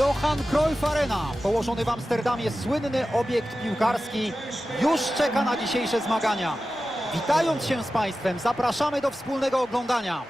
Johan Cruyff Arena, położony w Amsterdamie słynny obiekt piłkarski, już czeka na dzisiejsze zmagania. Witając się z Państwem, zapraszamy do wspólnego oglądania.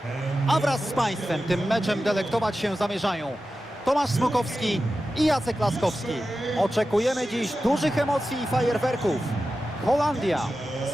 A wraz z Państwem tym meczem delektować się zamierzają Tomasz Smokowski i Jacek Laskowski. Oczekujemy dziś dużych emocji i fajerwerków. Holandia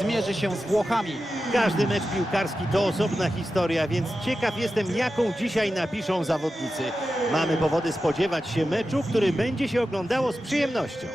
zmierzy się z Włochami. Każdy mecz piłkarski to osobna historia, więc ciekaw jestem, jaką dzisiaj napiszą zawodnicy. Mamy powody spodziewać się meczu, który będzie się oglądało z przyjemnością.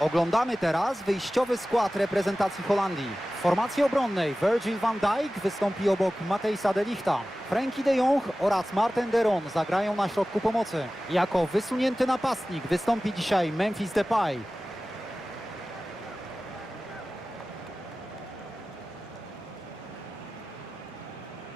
Oglądamy teraz wyjściowy skład reprezentacji Holandii. W formacji obronnej Virgil van Dijk wystąpi obok Matejsa de Lichta. Frenkie de Jong oraz Martin de Roon zagrają na środku pomocy. Jako wysunięty napastnik wystąpi dzisiaj Memphis Depay.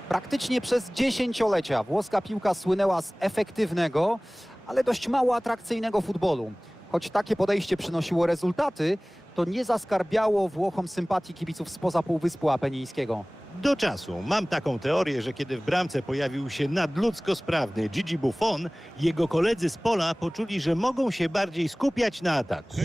Praktycznie przez dziesięciolecia włoska piłka słynęła z efektywnego, ale dość mało atrakcyjnego futbolu. Choć takie podejście przynosiło rezultaty, to nie zaskarbiało Włochom sympatii kibiców spoza Półwyspu Apenińskiego. Do czasu mam taką teorię, że kiedy w bramce pojawił się nadludzko sprawny Gigi Buffon, jego koledzy z pola poczuli, że mogą się bardziej skupiać na ataku.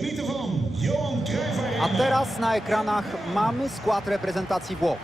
A teraz na ekranach mamy skład reprezentacji Włoch.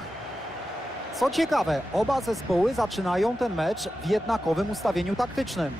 Co ciekawe, oba zespoły zaczynają ten mecz w jednakowym ustawieniu taktycznym.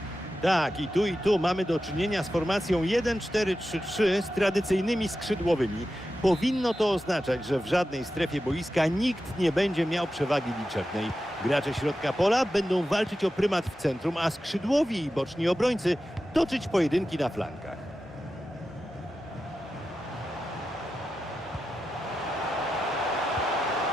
Tak, i tu i tu mamy do czynienia z formacją 1-4-3-3 z tradycyjnymi skrzydłowymi. Powinno to oznaczać, że w żadnej strefie boiska nikt nie będzie miał przewagi liczebnej. Gracze środka pola będą walczyć o prymat w centrum, a skrzydłowi i boczni obrońcy toczyć pojedynki na flankach.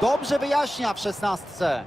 Dobrze wyjaśnia w szesnastce.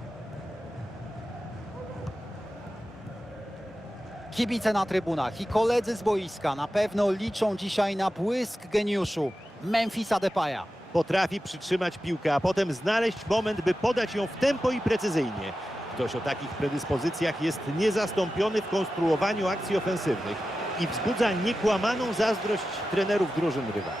Kibice na trybunach i koledzy z boiska na pewno liczą dzisiaj na błysk geniuszu Memphisa Depaya. Potrafi przytrzymać piłkę, a potem znaleźć moment, by podać ją w tempo i precyzyjnie. Ktoś o takich predyspozycjach jest niezastąpiony w konstruowaniu akcji ofensywnych i wzbudza niekłamaną zazdrość trenerów drużyn rywali.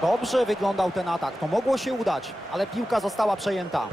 Dobrze wyglądał ten atak, to mogło się udać, ale piłka została przejęta.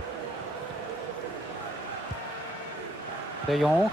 De Jong.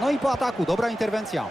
No i po ataku, dobra interwencja.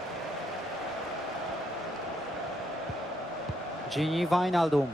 Gini Wijnaldum.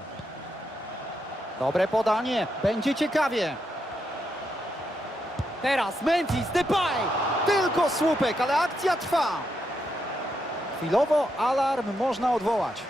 Dobre podanie, będzie ciekawie. Teraz Memphis Depay! Tylko słupek, ale akcja trwa. Chwilowo alarm można odwołać.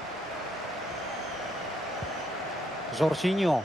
Jorginho.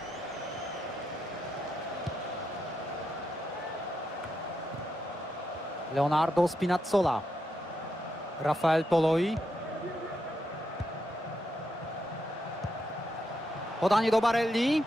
Leonardo Spinazzola. Rafael Toloi. Podanie do Barelli.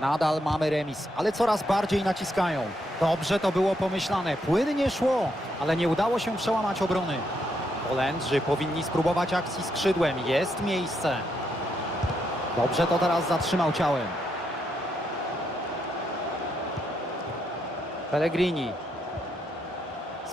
Nadal mamy remis, ale coraz bardziej naciskają. Dobrze to było pomyślane, płynnie szło, ale nie udało się przełamać obrony. Holendrzy powinni spróbować akcji skrzydłem, jest miejsce. Dobrze to teraz zatrzymał ciałem. Pellegrini.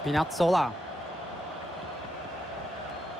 Spinazzola.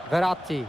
Verratti.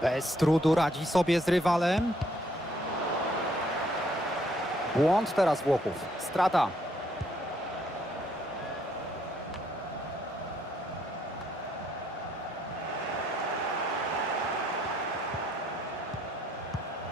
Bez trudu radzi sobie z rywalem. Błąd teraz Włochów. Strata.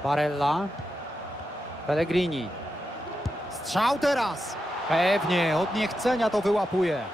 Barella. Pellegrini. Strzał teraz. Pewnie, od niechcenia to wyłapuje.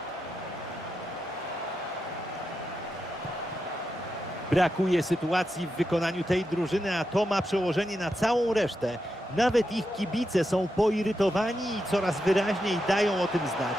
Brakuje sytuacji w wykonaniu tej drużyny, a to ma przełożenie na całą resztę. Nawet ich kibice są poirytowani i coraz wyraźniej dają o tym znać.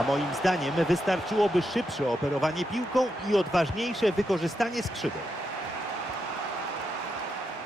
A moim zdaniem wystarczyłoby szybsze operowanie piłką i odważniejsze wykorzystanie skrzydeł.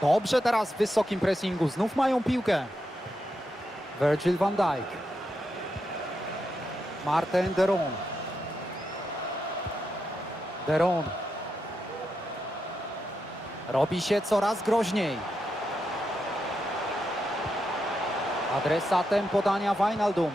Dobrze teraz w wysokim pressingu. Znów mają piłkę. Virgil van Dijk. Martin Deron. Deron. Robi się coraz groźniej. Adresatem podania Wijnaldum.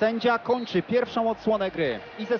Sędzia kończy pierwszą odsłonę gry. I ze...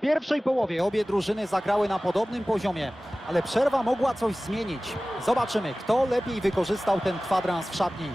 pierwszej połowie obie drużyny zagrały na podobnym poziomie, ale przerwa mogła coś zmienić. Zobaczymy, kto lepiej wykorzystał ten kwadrans w szatni.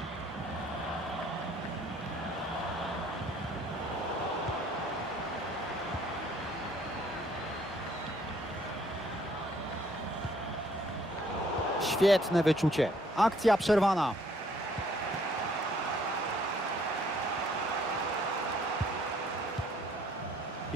Świetne wyczucie. Akcja przerwana.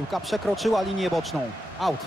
Piłka przekroczyła linię boczną. Out.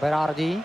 Berardi.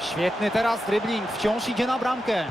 Świetny teraz dribbling. Wciąż idzie na bramkę.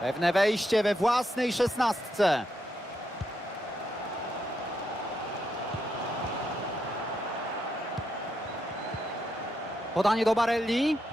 Pewne wejście we własnej szesnastce. Podanie do Barelli.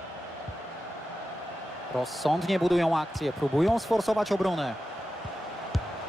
Rozsądnie budują akcję, próbują sforsować obronę.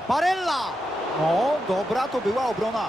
Barella! No, dobra to była obrona.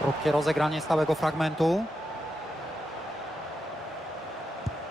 Krótkie rozegranie stałego fragmentu.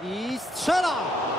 I strzela!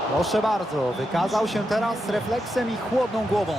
Proszę bardzo, wykazał się teraz refleksem i chłodną głową.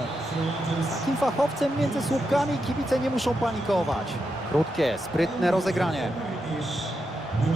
Z takim fachowcem między słupkami kibice nie muszą panikować. Krótkie, sprytne rozegranie.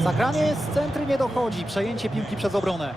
Zagranie z centry nie dochodzi. Przejęcie piłki przez obronę.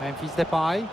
Memphis Depay.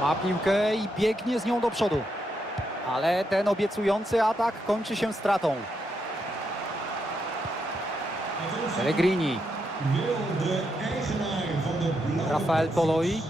Ma piłkę i biegnie z nią do przodu. Ale ten obiecujący atak kończy się stratą. Pellegrini. Rafael Toloi.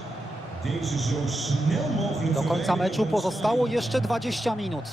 Do końca meczu pozostało jeszcze 20 minut.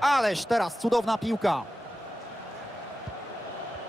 Ależ teraz cudowna piłka.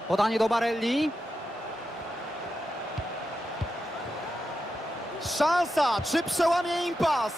Podanie do Barelli. Szansa! Czy przełamie impas?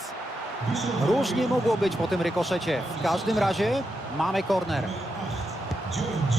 Różnie mogło być po tym rykoszecie. W każdym razie mamy korner.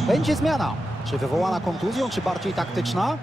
Będzie zmiana. Czy wywołana kontuzją, czy bardziej taktyczna?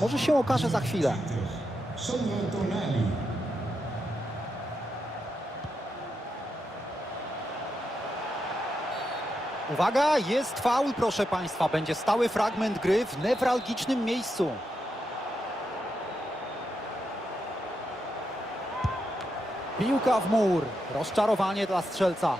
Może się okaże za chwilę. Tonali. Uwaga, jest faul, proszę Państwa. Będzie stały fragment gry w newralgicznym miejscu. Piłka w mur. Rozczarowanie dla strzelca.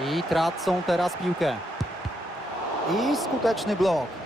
I tracą teraz piłkę. I skuteczny blok.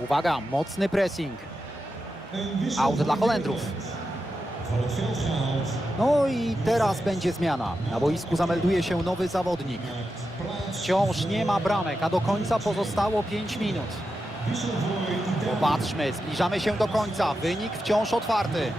Uwaga, mocny pressing. Out dla Holendrów. No i teraz będzie zmiana. Na boisku zamelduje się nowy zawodnik. Wciąż nie ma bramek, a do końca pozostało 5 minut. wissel voor Italië. Patrzmy, zbliżamy się do końca. Wynik wciąż otwarty.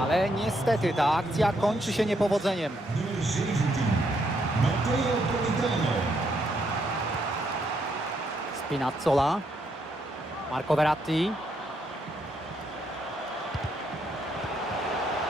Ale niestety ta akcja kończy się niepowodzeniem. Spinazzola. Marco Verratti.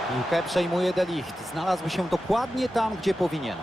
Piłkę przejmuje De Ligt. Znalazł się dokładnie tam, gdzie powinien.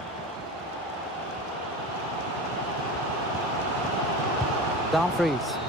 Dumfries.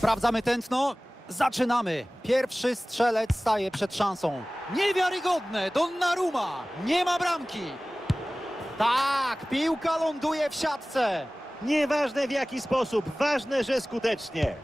Sprawdzamy tętno. Zaczynamy. Pierwszy strzelec staje przed szansą. Niewiarygodne, Donnarumma. Nie ma bramki. Tak, piłka ląduje w siatce. Nieważne w jaki sposób, ważne, że skutecznie.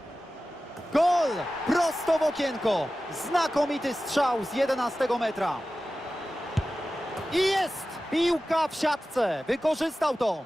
Gol! Prosto w okienko. Znakomity strzał z 11 metra. I jest! Piłka w siatce. Wykorzystał to.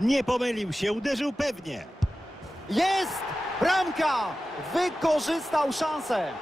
Nie pomylił się, uderzył pewnie. Jest! Bramka! Wykorzystał szansę.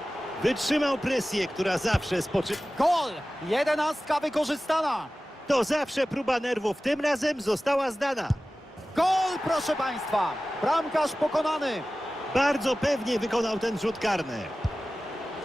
Wytrzymał presję, która zawsze spoczy... Gol! Jedenastka wykorzystana. To zawsze próba nerwów, tym razem została zdana. Gol, proszę Państwa! Bramkarz pokonany. Bardzo pewnie wykonał ten rzut karny.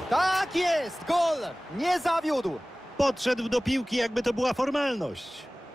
Tak jest! Gol! Nie zawiódł. Podszedł do piłki, jakby to była formalność.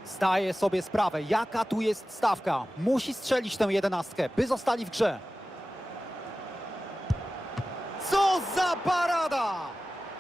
Zdaje sobie sprawę, jaka tu jest stawka. Musi strzelić tę jedenastkę, by zostali w grze. Co za parada!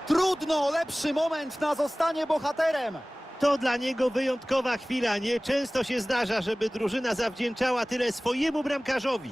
Trudno, lepszy moment na zostanie bohaterem. To dla niego wyjątkowa chwila. Nie często się zdarza, żeby drużyna zawdzięczała tyle swojemu bramkarzowi.